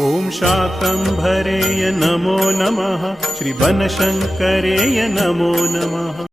ॐ शाकम्भरेय नमो नमः श्रीवनशङ्करेय नमो नमः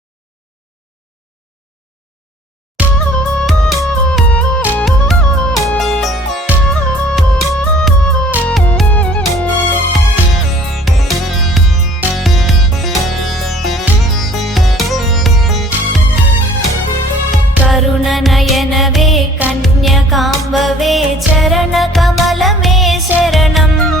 కన్యకాంబవే చరణ కమలమే శరణం.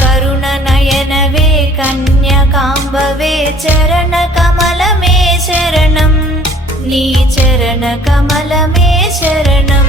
కరుణ నయనవే కన్యకాంబవే చరణ కమలమే శరణం. నీ చరణ కమలమే శరణం.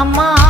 అమ్మా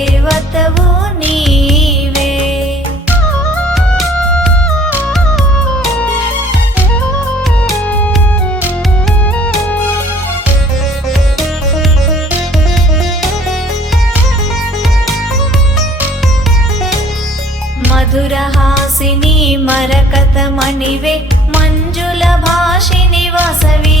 మధురహాసిని మరకతమణివే మంజుల భాషిని వసవి.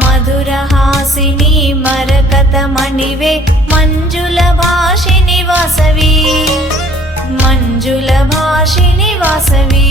మధుర హాసిని మరకతమణివే మంజుల భాషిని వసవి. మంజుల భాషిని వసవి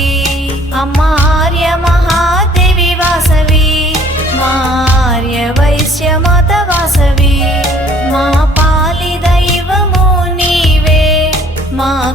అమార్య మహాదేవి వాసవి. మార్య వైశ్యమ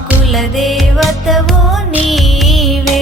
మా కుల దేవతవు నీవే.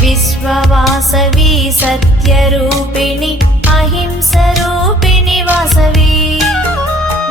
విశ్వవాసవి సత్యరూపిణి అహింసరూపిణి వాసవి.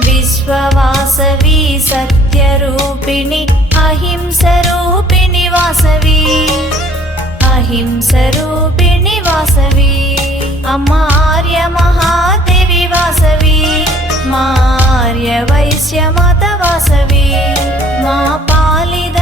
విశ్వవాసవి సత్యరూపిణి अहिंसरूपिणि वासवी अमार्य महादेवी वासवी मार्य वैश्यमत वासवी मा पालिद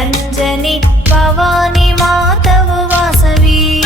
రంజని భవాని మాతవు వాసవి.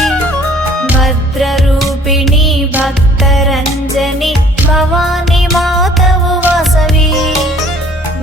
భద్రరూపిణి భక్తరంజని భవాని మాతవు వాసవి.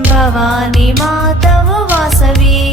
భవాని మాతవు వాసవి.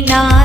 ना